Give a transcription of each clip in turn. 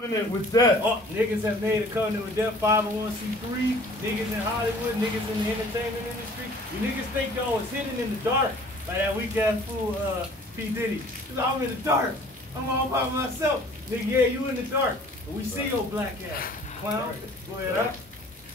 covenant with death. Oh, niggas have made a covenant with death, 501c3, niggas in Hollywood, niggas in the entertainment industry. You niggas think y'all was hidden in the dark by that weak ass fool uh, P. Diddy. Cause I'm in the dark. I'm all by myself. Nigga, yeah, you in the dark. But we see your black ass. Clown. Go ahead, huh?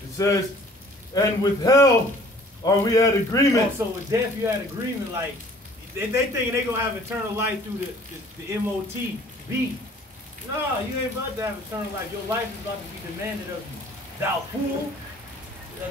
It says, and with hell are we at Oh, agreement. so with death, you had agreement like they, they think they gonna have eternal life through the, the, the MOT B. No, you ain't about to have eternal life. Your life is about to be demanded of you. Thou fool.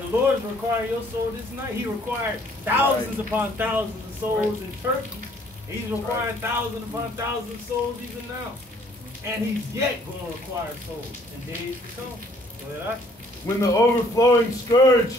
The Lord is requiring your soul this night. He required thousands upon thousands of souls in Turkey. He's requiring thousands upon thousands of souls even now. And he's yet going to require souls in days to come. When the overflowing scourge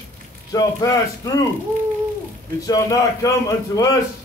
shall pass through, Woo! it shall not come unto us,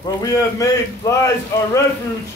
for we have made lies our refuge.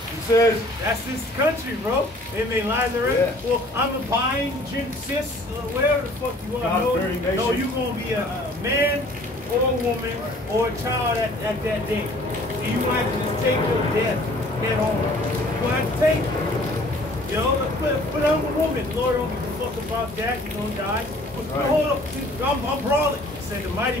It says, That's this country, bro. They made lies already. Yeah. Well, I'm a buying, gen, cis, uh, whatever the fuck you are. No, God-fearing no, nation. you gonna be a, a man or a woman or a child at, at that day. And you gonna have to just take your death head on. You gonna have to take it. You know, but, but I'm a woman. Lord don't give a fuck about that. You don't die. But Right. hold up. I'm, I'm brawling. Say the mighty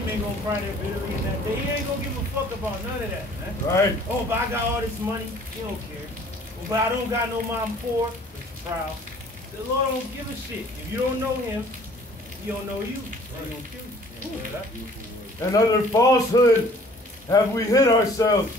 man gonna cry there bitterly in that day. He ain't gonna give a fuck about none of that, man. right? Oh, but I got all this money. He don't care. Well, but I don't got no mom poor. It's a trial. The Lord don't give a shit. If you don't know him, he don't know you. He gonna kill you. And under falsehood have we hid ourselves.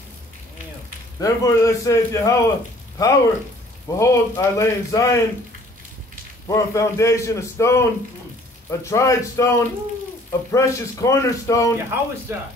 Damn. Therefore, thus saith Yahweh, power. Behold, I lay in Zion for a foundation, a stone, a tried stone, a precious cornerstone. Yeah, how is that?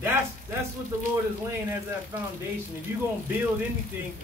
That's that's what the Lord is laying as that foundation. If you're gonna build anything,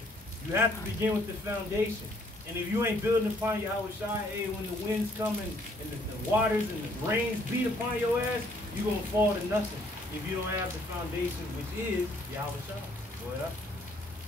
you have to begin with the foundation. And if you ain't building upon Yahweh Shai, hey, when the winds come and, and the, the waters and the rains beat upon your ass, you're gonna fall to nothing. If you don't have the foundation, which is Yahweh Shai. Go ahead.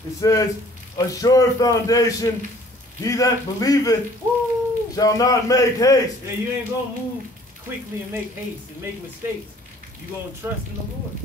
It says, a sure foundation, he that believeth Woo! shall not make haste. Yeah, you ain't gonna move quickly and make haste and make mistakes. you gonna trust in the Lord.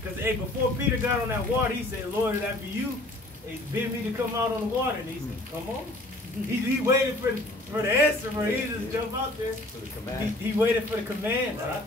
Because hey, before Peter got on that water, he said, Lord, if that be you, he bid me to come out on the water. And he said, Come on. He, he waited for the, for the answer, but he just jump out there. For the command. He, he waited for the command. Right?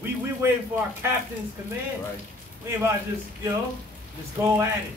We we waiting for our captain's command. Right. We ain't about to just, you know, just go at it.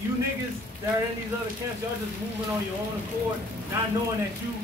You niggas that are in these other camps, y'all just moving on your own accord, not knowing that you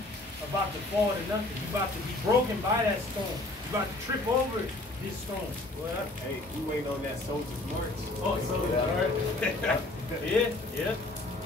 about to fall to nothing. You're about to be broken by that stone. You're about to trip over this stone. Well, Hey, we waiting on that soldier's march. oh, so, Yeah. right. yeah, yeah.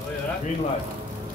Oh, yeah. Green light.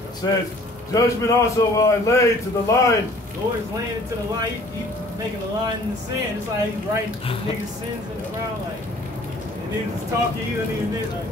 It says, judgment also will I lay to the line. Lord is laying to the line. He, he making a line in the sand. It's like he's writing niggas' sins in the ground. Like, and niggas is talking. You don't even like,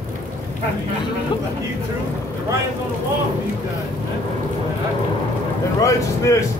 you through? You through? The writing's on the wall for you guys, man. And righteousness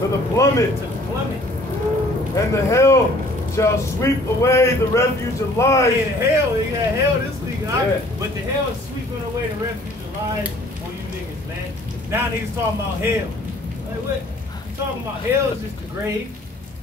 to the plummet, To the plummet. and the hell shall sweep away the refuge of In lies. hell, you got hell this week, huh? Yeah. But the hell is sweeping away the refuge of lies on you niggas, man. Now niggas talking about hell. Like what? You talking about hell is just the grave.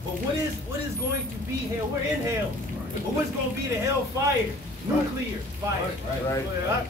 But what is what is going to be hell? We're in hell. But what's going to be the hell fire? Nuclear fire. Right, right, I-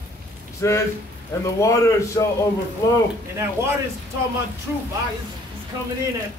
It says, and the waters shall overflow. And that water is talking about truth. I, it's, it's coming in at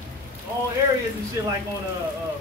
all areas and shit, like on a uh,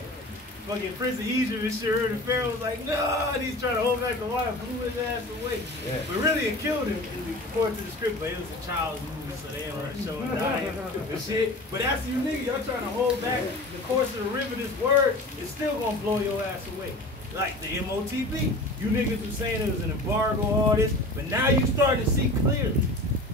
fucking Prince of Egypt and shit. The Pharaoh was like, no, and he's trying to hold back the water, blew his ass away. Yeah. But really, it killed him, according to the script. But it was a child's movie, so they didn't want to show him dying and shit. But after you niggas, y'all trying to hold back the course of the river. This word is still gonna blow your ass away. Like the MOTB. You niggas were saying it was an embargo, all this, but now you starting to see clearly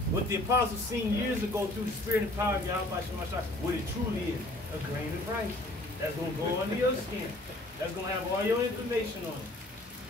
what the apostles seen years ago through the spirit and power of Yahweh Shemashah, what it truly is, a grain of rice. That's gonna go under your skin. That's gonna have all your information on it.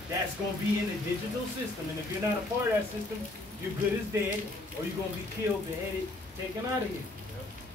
That's gonna be in the digital system. And if you're not a part of that system, you're good as dead, or you're gonna be killed, beheaded, taken out of here.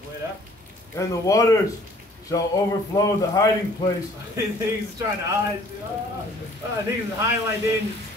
Wait up. And the waters shall overflow the hiding place. niggas is trying to hide. Ah, ah, niggas is hiding like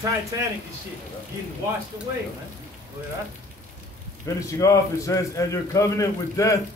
Titanic and shit. Getting washed away, man. Finishing off, it says, and your covenant with death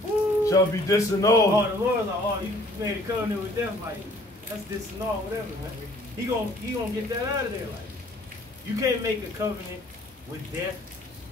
shall be Oh, disannulled. the Lord's like, oh, you made a covenant with them, like that's all, whatever, man. He gonna he gonna get that out of there, like you can't make a covenant with death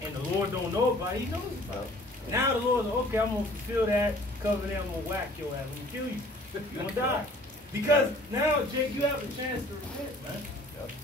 and the Lord don't know about it. He knows about it. Now the Lord's like, okay, I'm gonna fulfill that covenant. I'm gonna whack your ass. I'm gonna kill you. You're gonna die. Because now, Jake, you have a chance to repent, man.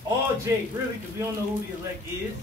All Jake, really, because we don't know who the elect is,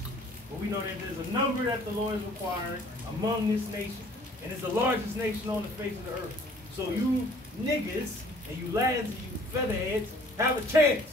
but we know that there's a number that the Lord is requiring among this nation. And it's the largest nation on the face of the earth. So you niggas and you lads and you featherheads have a chance.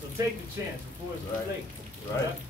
So take the chance before it's too Right. late. Right.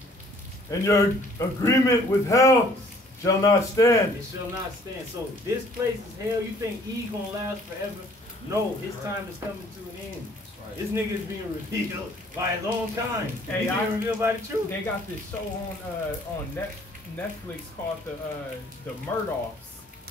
And your agreement with hell shall not stand. It shall not stand. So this place is hell. You think E gonna last forever? No, his time is coming to an end. This nigga is being revealed by his own kind. Hey, He's I- being revealed by the truth. They got this show on uh, on Net, Netflix called the uh, the Murdaughs.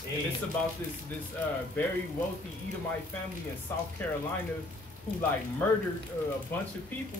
And it's about this this uh, very wealthy Edomite family in South Carolina who like murdered uh, a bunch of people,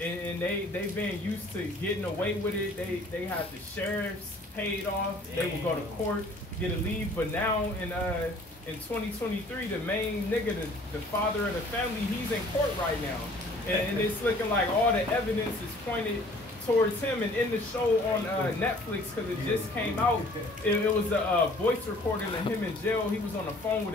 and, and they they've been used to getting away with it. They they had the sheriffs paid off. They would go to court, get a leave. But now in uh in 2023, the main nigga, the, the father of the family, he's in court right now, and, and it's looking like all the evidence is pointed towards him. And in the show on uh, Netflix, because it just came out, it, it was a uh, voice recording of him in jail. He was on the phone with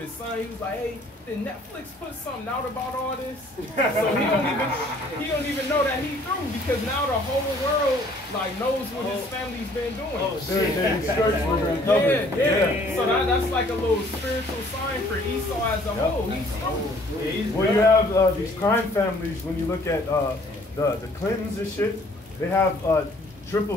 his son. He was like, "Hey, did Netflix put something out about all this?" So he don't even he don't even know that he threw because now the whole world like knows what his family's been doing. Oh shit. they're skirts were Yeah, yeah. So that, that's like a little spiritual sign for Esau as a whole. He's through. Well, you have uh, these crime families. When you look at uh, the the Clintons and shit, they have uh, triple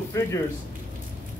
figures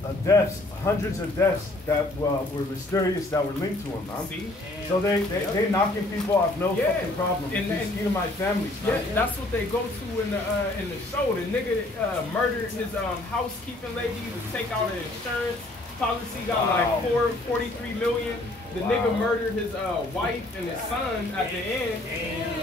of deaths, hundreds of deaths that uh, were mysterious that were linked to him. Man. See? So they they they knocking people off, no Yeah. fucking problem. And- These and- Edomite families. Yeah, Man. that's what they go to in the uh, in the show. The nigga uh, murdered his um, housekeeping lady to take out an insurance policy. Got Wow. like four, 43 million. The Wow. nigga murdered his uh, wife and his son at the end,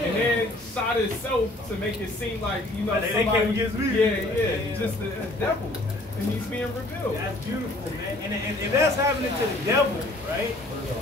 and then shot himself to make it seem like you know Like they somebody. came against me. Yeah, yeah, Yeah. just the, a devil, and he's being revealed. That's beautiful, man. And, and if that's happening to the devil, right?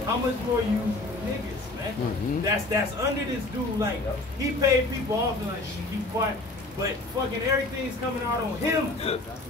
How much more you niggas, man? That's that's under this dude. Like he paid people off and like shit, keep quiet. But fucking everything's coming out on him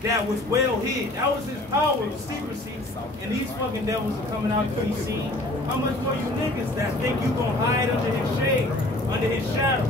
that was well hid. That was his power, was secrecy. And these fucking devils are coming out to be seen. How much more you niggas that think you gonna hide under his shade, under his shadow,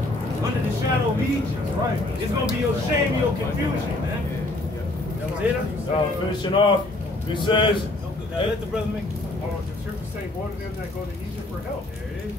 under the shadow of Egypt? Right. It's gonna be your shame, your confusion, man. That was it. huh? Uh, finishing off, it says, Now let the brother make. Oh, the scriptures say, "Woe to them that go to Egypt for help." There it is.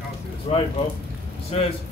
That's right, bro. It says,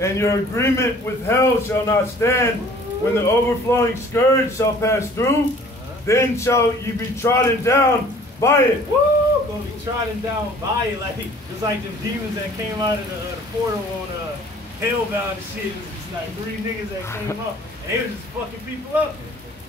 and your agreement with hell shall not stand when the overflowing scourge shall pass through. Then shall ye be trodden down by it. Woo! Gonna be trodden down by it like it's like them demons that came out of the, uh, the portal on uh, Hellbound and shit. It was just like three niggas that came up and they was just fucking people up.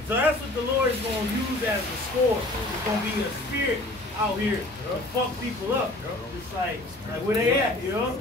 So that's what the Lord is gonna use as a score. It's gonna be a spirit out here to fuck people up. It's like, like where they at, you know?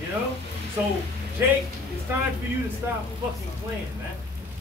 You know? So Jake, it's time for you to stop fucking playing, man.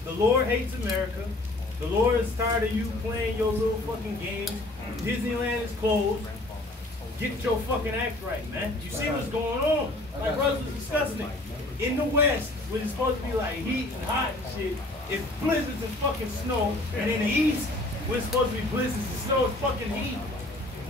The Lord hates America. The Lord is tired of you playing your little fucking games. Disneyland is closed. Get your fucking act right, man. You see what's going on? Like brothers was discussing it. In the West, when it's supposed to be like heat and hot and shit, it's blizzards and fucking snow. And in the East, when it's supposed to be blizzards and snow, it's fucking heat.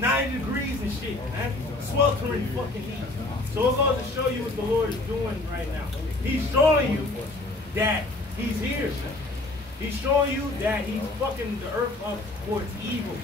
90 degrees and shit, man. Sweltering fucking heat. So it goes to show you what the Lord is doing right now. He's showing you that He's here. He's showing you that He's fucking the earth up towards evil.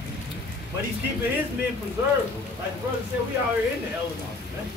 But He's keeping His men preserved. Like the brother said, we here in the elements, man.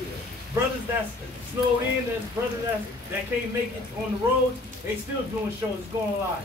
Brothers that's snowed in, that's brothers that's, that can't make it on the roads, they still doing shows. It's going live.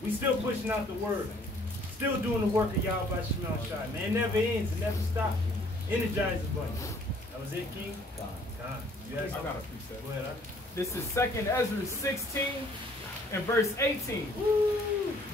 We still pushing out the word. Still doing the work of y'all by Shimon Shai. Man, it never ends. It never stops. Energize the bunch. That was it, King? God. God. You I got a precept. Go ahead. huh? This is Second Esdras 16 and verse 18.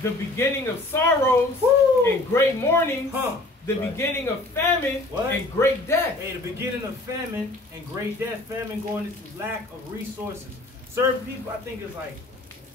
The beginning of sorrows Woo. and great mourning. Huh. The beginning of famine What? and great death. Hey, the beginning of famine and great death. Famine going into lack of resources. Certain people, I think it's like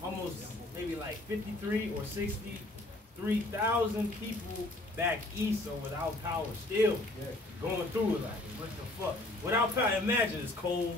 almost maybe like 53 or 63,000 people back east or without power still going through it like what the fuck? Without power, imagine it's cold.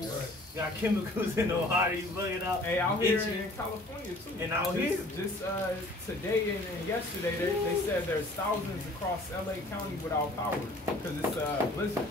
Got chemicals in the water, you bugging out. Hey, out here in California too. And out just, here. Just uh, today and, and yesterday, they, they said there's thousands across LA County without power because it's a uh, blizzard.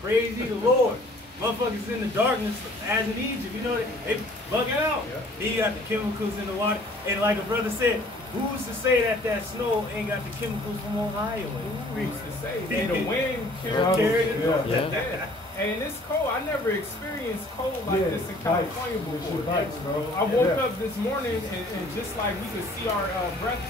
Praise ye the Lord. Motherfuckers in the darkness as in Egypt. You know, they, they bugging out. Then you got the chemicals in the water. And like a brother said, who's to say that that snow ain't got the chemicals from Ohio? in it? Who reached to say? And the wind carried it. Yeah. Yeah. yeah. And it's cold. I never experienced cold like Yeah, this in. California It before. shit bites, bro. I woke Yeah. up this morning and, and just like we could see our uh, breath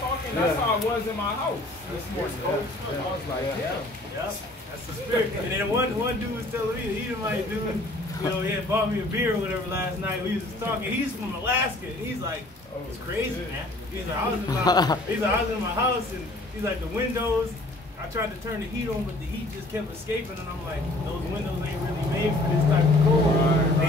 talking, that's how I was in my house this morning. Yeah. I was like, yeah. Yep. That's the spirit. And then one one dude was telling me, the Edomite dude, you know, he had bought me a beer or whatever last night. We was talking. He's from Alaska, and he's like, it's crazy, man. He's like, I was in my, he's like, I was in my house, and he's like, the windows. I tried to turn the heat on, but the heat just kept escaping, and I'm like, those windows ain't really made for this type of cold. and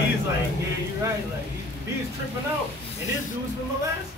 he's like, yeah, you're right. Like he, he's tripping out, and this dude's from Alaska,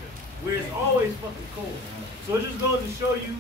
where it's always fucking cold. So it just goes to show you,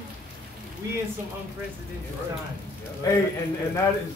we in some unprecedented times. Hey, and, and that is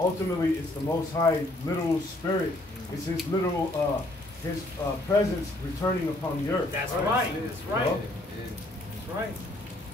ultimately it's the Most High literal spirit. It's His literal uh, His uh, presence returning upon the earth. That's right. That's right. Well, That's right.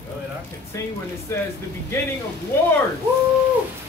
Go ahead, I continue when it says, the beginning of wars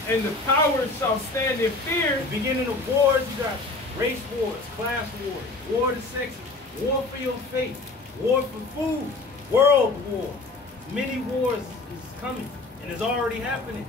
and the powers shall stand in fear. The beginning of wars, you got race wars, class wars, war to sexes, war for your faith, war for food, world war. Many wars is coming and it's already happening.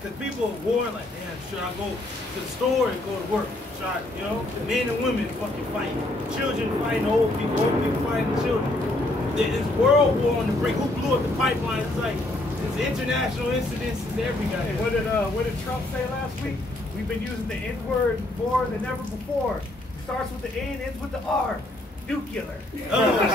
Because people warring like, damn, should I go to the store and go to work? Should I, you know, men and women fucking fighting. Children fighting old people, old people fighting children. There's world war on the brink. Who blew up the pipeline? It's like, there's international incidences everywhere. What did uh, what did Trump say last week? We've been using the N word more than ever before. It Starts with the N, ends with the R. Nuclear. Oh shit!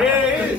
Yeah, it is.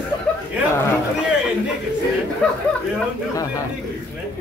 Yeah, uh-huh. nuclear and niggas, man. You know, nuclear uh-huh. niggas, man.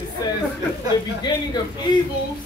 It says, the beginning of evils,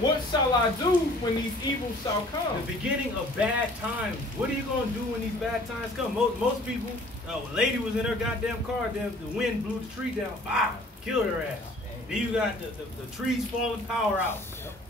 what shall I do when these evils shall come? the beginning of bad times. What are you gonna do when these bad times come? Most, most people, oh, a lady was in her goddamn car. The, the wind blew the tree down. Bah, killed her ass. Then you got the, the, the trees falling, power out.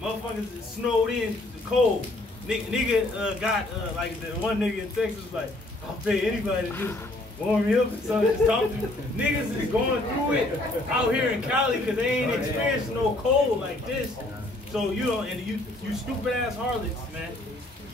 Motherfuckers is snowed in, the cold. Nigga, nigga uh, got uh, like the one nigga in Texas like, I'll pay anybody just warm me up and something. Just talk to me. Niggas is going through it out here in Cali because they ain't experienced no cold like this. So you know, and you you stupid ass harlots, man.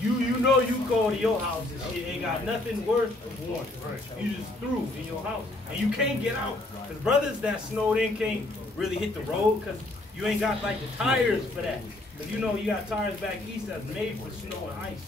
You you know you go to your house and shit ain't got nothing worth warmth. You just through in your house and you can't get out. Cause brothers that snowed in can't really hit the road cause you ain't got like the tires for that. You know you got tires back east that's made for snow and ice.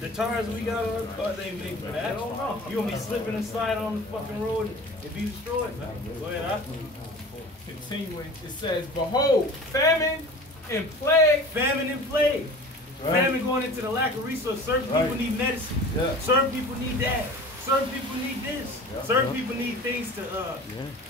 The tires we got on our cars ain't made for that. You gonna be slipping and sliding on the fucking road and be destroyed. man. Go ahead, huh? Continuing, it says, Behold, famine and plague. Famine and plague. Right. Famine going into the lack of resources. Certain Right. people need medicine. Yeah. Certain people need that. Certain people need this. Yeah. Certain people need things to uh,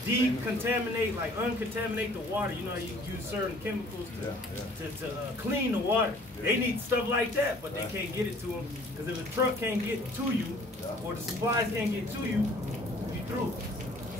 decontaminate, like uncontaminate the water. You know, you use certain chemicals to, to, to uh, clean the water. They need stuff like that, but they can't get it to them because if the truck can't get to you or the supplies can't get to you, you through.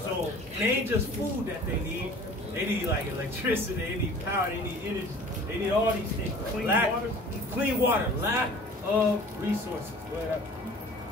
So it ain't just food that they need. They need like electricity. They need power. They need energy. They need all these things. Clean lack, water? Clean water. Lack of resources. Go.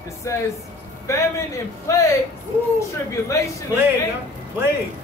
It says, famine and plague, tribulation Plague, and huh? plague.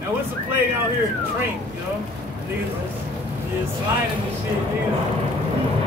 Now what's the plague out here in the train? You know, niggas is, is sliding and shit. Niggas.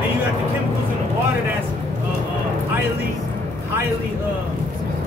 And you got the chemicals in the water that's uh, uh, highly, highly, uh,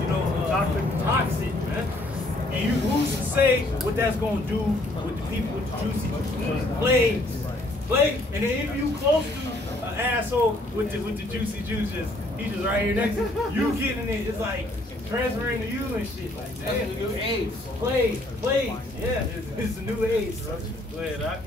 you know, uh, toxic, toxic, man. And you, who's to say what that's gonna do with the people with the juicy plagues? Plague, and then if you close to an asshole with the with the juicy juices, he just right here next to you, you getting it. It's like transferring to you and shit. Like damn, the new AIDS, plague, plague. Yeah, it's, it's the new AIDS. Go ahead, Doc.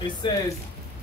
It says,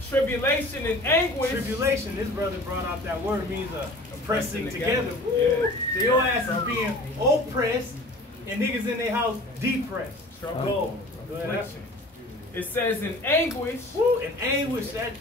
tribulation and anguish. Tribulation. This brother brought out that word means a, pressing Pressing together. together. Woo. So your ass is being oppressed, and niggas in their house depressed. Go. Go ahead. Doc. It says in anguish. Woo, and anguish, that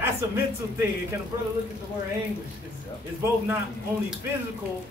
that's a mental thing. Can a brother look at the word anguish? It's, it's both not only physical,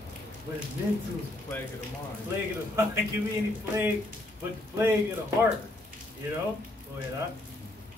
but it's mental. Plague of the mind. Plague of the mind. Give me any plague, but the plague of the heart. You know? Go ahead, huh?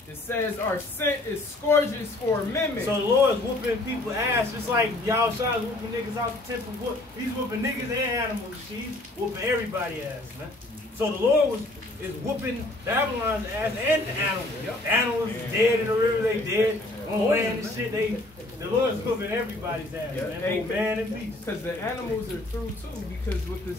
It says our scent is scourges for amendment. So the Lord is whooping people ass just like y'all shot whooping niggas out the temple. Whoop. He's whooping niggas and animals. He's whooping everybody ass, man. So the Lord was is whooping Babylon's ass and the animals. The animals is dead in the river, they dead. On land and shit, they the Lord's whooping everybody's ass, man. Both man and beast. Because the animals are through too. Because what this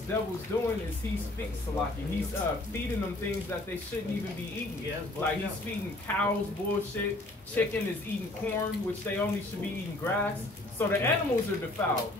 devil's doing is he's fixing Salaki. He's uh, feeding them things that they shouldn't even be eating. Yeah, like he's feeding cows bullshit. Chicken is eating corn, which they only should be eating grass. So the animals are defiled.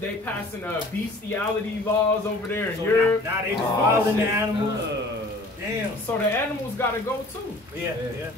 They passing uh, bestiality laws over there in So Europe. now, now they just following the animals. Damn. So the animals gotta go too. Yeah, yeah.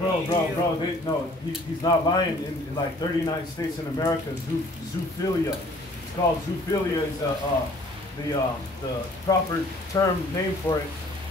Bro, bro, bro, they, no, he, he's not lying. In, in like 39 states in America, zoo, zoophilia. It's called zoophilia. Is uh, uh, the uh, the proper term name for it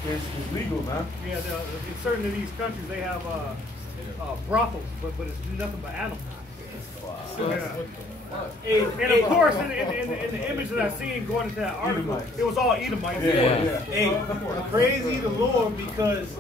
is, is legal, man. Yeah, the, in certain of these countries, they have uh, uh, brothels, but, but it's nothing but animals. Yeah. Hey, And of course, in, in, in, in the image that I seen going into that article, Edomites. it was all Edomites. Yeah, yeah. Hey, praise ye the Lord because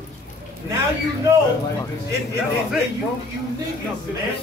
now you know, and, and, and, you, you niggas, man,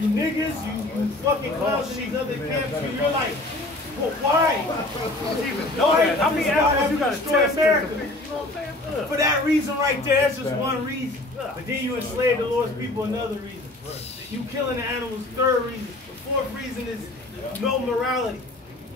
you niggas, you, you fucking clowns in these other camps, you- you're like, well, why? No, I, many animals you destroy? America? For that reason right there, that's just one reason. But then you enslave the Lord's people another reason. You killing the animals, third reason. The fourth reason is no morality.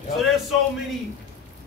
So there's so many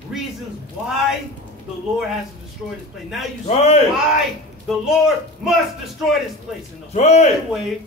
reasons why the Lord has to destroy this place. Now you see Right. why the Lord must destroy this place. And the Right. only way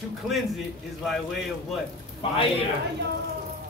to cleanse it is by way of what? Fire.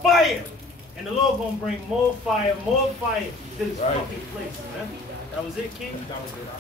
Fire! And the Lord gonna bring more fire, more fire to this Right. fucking place, man. That was it, King?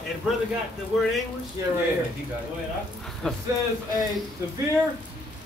And brother got the word English? Yeah, right here. He got it. Go ahead, It says a severe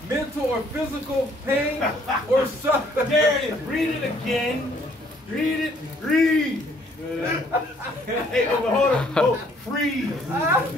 mental or physical pain or suffering. There it is. Read it again. Read it. Read. Hey, oh, hold on. Oh, freeze. That's,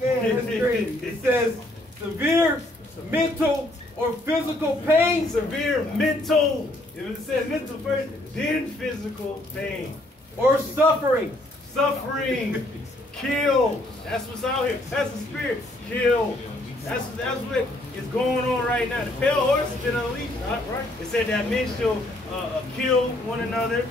man, that's great. It says severe mental or physical pain. Severe mental. If it says mental first, then physical pain. or suffering. Suffering. Kill. That's what's out here. That's the spirit. Kill. That's that's what is going on right now. The pale horse has been unleashed. Right? It said that men shall uh, uh, kill one another.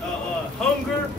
Uh, uh, hunger.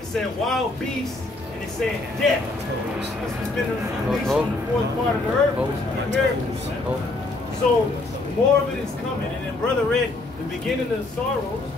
It said wild beasts. And it said death. That's what's been unleashed on the fourth part of the earth. The Americas. So more of it is coming. And then brother read the beginning of sorrows,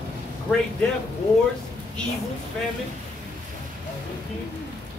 great death, wars, evil, famine.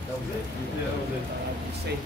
That was it. Yeah, that was it.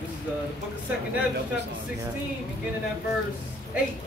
This is uh, the book of Second Esdras, chapter 16, beginning at verse 8.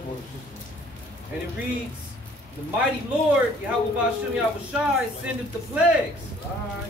And it reads, The mighty Lord, Yahweh Bashem Yahushai, sendeth the plagues.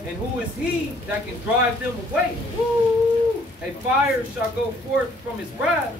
And who is he that can drive them away? Woo! A fire shall go forth from his wrath.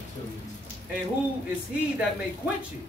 And who is he that may quench it?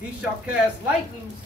He shall cast lightnings.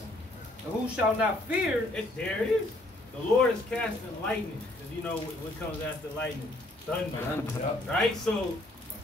And who shall not fear? It, there it is. The Lord is casting lightning. Because you know what, what comes after lightning? Thunder. Right? So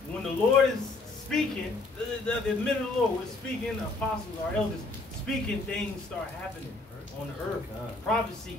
when the Lord is speaking, the, the, men of the Lord, we're speaking, the apostles, our elders, speaking, things start happening on the earth. Uh-huh. Prophecy.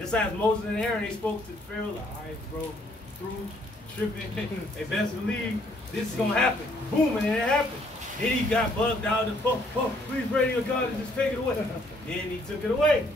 Just as Moses and Aaron, they spoke to Pharaoh, like, all right, bro, through, tripping, they best believe this is going to happen. Boom, and it happened. Then he got bugged out and, oh, oh, please pray to your God and just take it away. then he took it away.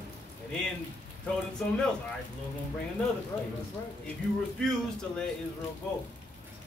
And then told him something else. All right, the Lord's going to bring another. Right, that's right. If you refuse to let Israel go.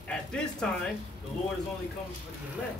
At this time, the Lord is only coming for the elect.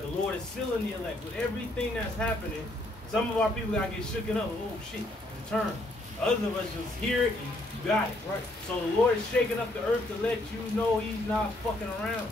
The Lord is sealing the elect. With everything that's happening, some of our people got to get shooken up. Oh, shit, return. Others of us just hear it and you got it. Right. So the Lord is shaking up the earth to let you know he's not fucking around.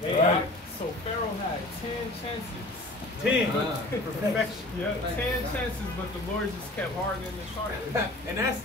Hey, Right. So Pharaoh had 10 chances. Ten. Uh-huh. Perfection. Yeah, 10 chances, but the Lord just kept hardening the charges. and that's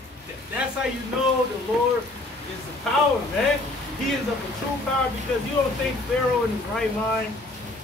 that's how you know the Lord is the power, man. He is of the true power because you don't think Pharaoh in his right mind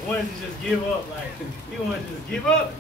wanted to just give up. Like he wanted to just give up.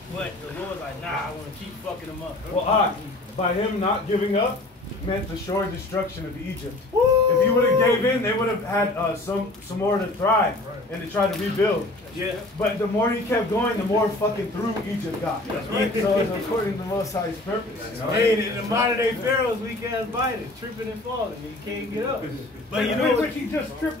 But the Lord's like, nah, I want to keep fucking him up. Well, I, by him not giving up, meant the sure destruction of Egypt. Woo! If he would have gave in, they would have had uh, some some more to thrive and to try to rebuild. Yeah. But the more he kept going, the more fucking through Egypt got. right. So it's according to Most High's purpose. You know? Hey, the, the modern day pharaohs, weak ass Biden, tripping and falling, he can't get up. But you know what? he just tripped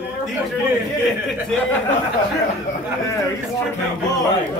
on He airport. tripped. Yeah, he's tripping and falling.